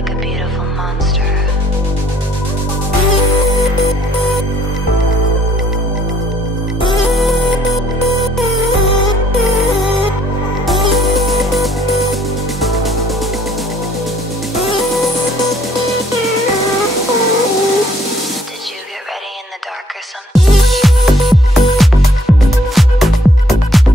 like a beautiful monster.